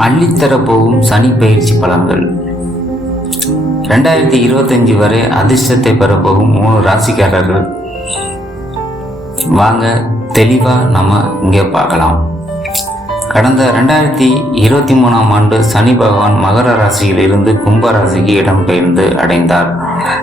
அள்ளித்தரப்போகும் சனி பயிற்சி பலன்கள். ரெண்டாயிரத்தி இருபத்தஞ்சு வரை அதிர்ஷ்டத்தை பெறப்போகும் மூணு ராசிக்காரர்கள். வாங்க தெளிவாக நம்ம இங்கே பார்க்கலாம். கடந்த ரெண்டாயிரத்தி இருபத்தி மூணாம் ஆண்டு சனி பகவான் மகர ராசியில் இருந்து கும்ப ராசிக்கு இடம்பெயர்ந்து அடைந்தார்.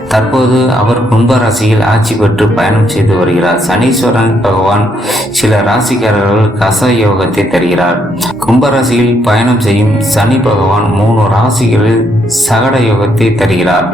தற்போது அவர் கும்ப ராசியில் ஆட்சி பெற்று பயணம் செய்து வருகிறார். சனீஸ்வரன் பகவான் சில ராசிக்காரர்கள் கச யோகத்தை தருகிறார். கும்பராசியில் பயணம் செய்யும் சனி பகவான் மூணு ராசிகளில் சகட யோகத்தை தருகிறார்.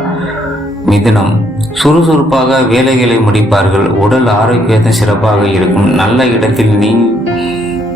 மிதுனம். சுறுசுறுப்பாக வேலைகளை முடிப்பார்கள். உடல் ஆரோக்கியத்தை சிறப்பாக இருக்கும். நல்ல இடத்தில் நீ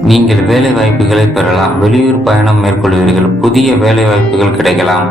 நீங்கள் வேலை வாய்ப்புகளை பெறலாம். வெளியூர் பயணம் மேற்கொள்வீர்கள். புதிய வேலை வாய்ப்புகள் கிடைக்கலாம்.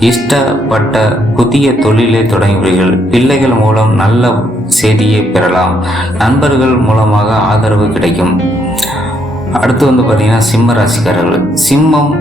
இஷ்டப்பட்ட புதிய தொழிலை தொடங்குவீர்கள். பிள்ளைகள் மூலம் நல்ல செய்தியை பெறலாம். நண்பர்கள் மூலமாக ஆதரவு கிடைக்கும். அடுத்து வந்து பார்த்தீங்கன்னா சிம்ம ராசிக்காரர்கள். சிம்மம்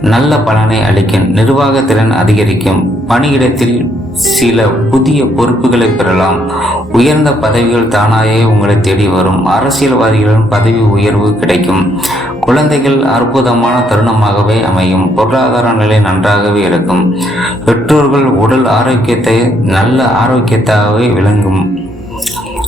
நல்ல பலனை அளிக்கும் நிர்வாகத்திறன் அதிகரிக்கும். பணியிடத்தில் சில புதிய பொறுப்புகளை பெறலாம். உயர்ந்த பதவிகள் தானாயே உங்களை தேடி வரும். அரசியல்வாதிகளின் பதவி உயர்வு கிடைக்கும். குழந்தைகள் அற்புதமான தருணமாகவே அமையும். பொருளாதார நிலை நன்றாகவே இருக்கும். பெற்றோர்கள் உடல் ஆரோக்கியத்தை நல்ல ஆரோக்கியத்தாகவே விளங்கும்.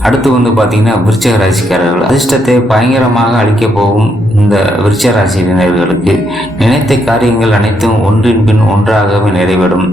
அடுத்து வந்து பார்த்தீங்கன்னா விருச்சக ராசிக்காரர்கள். அதிர்ஷ்டத்தை பயங்கரமாக அளிக்க போகும் இந்த விருச்ச ராசியினர்களுக்கு நினைத்த காரியங்கள் அனைத்தும் ஒன்றின் பின் ஒன்றாகவே நிறைவேறும்.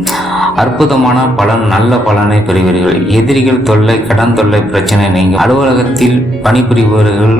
அற்புதமான பலன் நல்ல பலனை பெறுவீர்கள். எதிரிகள் தொல்லை கடன் தொல்லை பிரச்சனை நீங்கள் அலுவலகத்தில் பணிபுரிபவர்கள்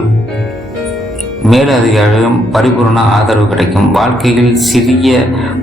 மேலதிகாரிகளும் பரிபூர்ண ஆதரவு கிடைக்கும். வாழ்க்கையில் சிறிய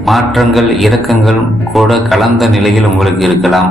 மாற்றங்கள் இறக்கங்கள் கூட கலந்த நிலையில் உங்களுக்கு இருக்கலாம்.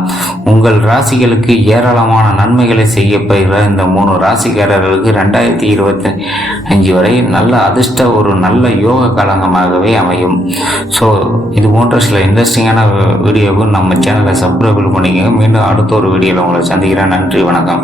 உங்கள் ராசிகளுக்கு ஏராளமான நன்மைகளை செய்ய போகிற இந்த மூணு ராசிக்காரர்களுக்கு ரெண்டாயிரத்தி இருபத்தி அஞ்சு வரை நல்ல அதிர்ஷ்ட ஒரு நல்ல யோக காலங்கமாகவே அமையும். ஸோ இது போன்ற சில இன்ட்ரெஸ்டிங்கான வீடியோவுக்கு நம்ம சேனலை சப்ஸ்கிரைபிள் பண்ணிக்கோங்க. மீண்டும் அடுத்த ஒரு வீடியோவில் உங்களை சந்திக்கிறேன். நன்றி வணக்கம்.